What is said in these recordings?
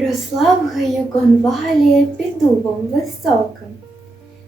Росла в гаю конвалія під дубом високим,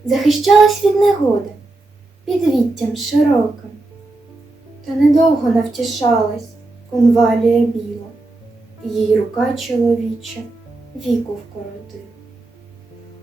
захищалась від негоди під віттям широким. Та недовго навтішалась конвалія біла, їй рука чоловіча віку вкоротила.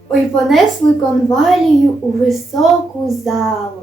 Ой, понесли конвалію у високу залу,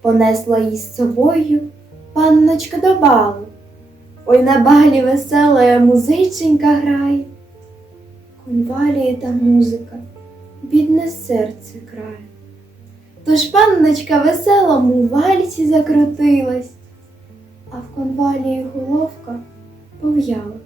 понесла її з собою панночка до балу. Ой, на балі весела музиченька грає. Конвалії та музика, бідне серце крає. Тож панночка веселому вальці закрутилась, а в конвалії головка пов'яла,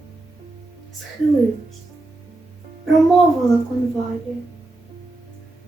схилилась, промовила конвалія.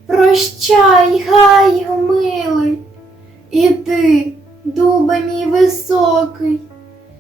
Прощай, гаю, милий, і ти, дубе мій високий,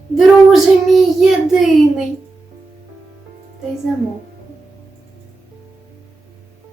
друже мій єдиний. Та й замовкла.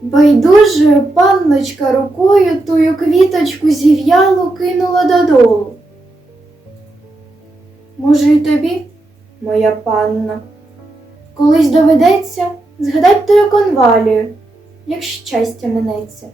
Байдужою панночка рукою тую квіточку зів'ялу кинула додолу. Може, й тобі, моя панна, колись доведеться, згадай б тою конвалію, як щастя минеться.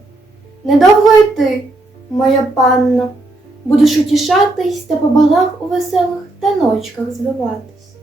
Недовго й ти, моя панно, будеш утішатись та по балах у веселих таночках звиватись.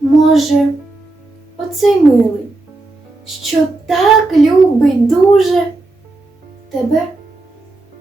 Може, оцей милий, що так любить дуже тебе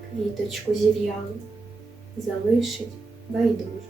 квіточку зів'ялу, залишить байдуже.